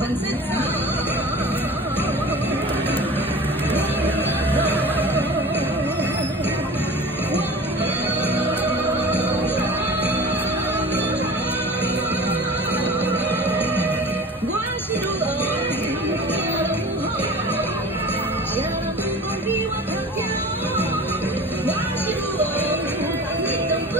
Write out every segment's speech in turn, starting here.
就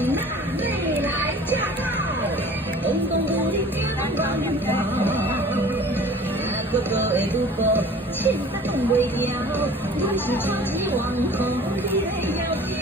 我是娜美来驾到，轰动武林千万人跑。哥哥的不过，千万弄袂掉，我是超级网红，你会要跳。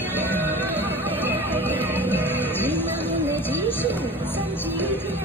今晚我的技术三级跳，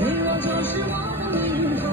女王就是我的名号。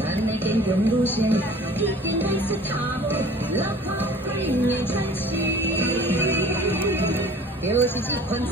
男的给用路线，一定会是他，老婆会没传给我几支昆。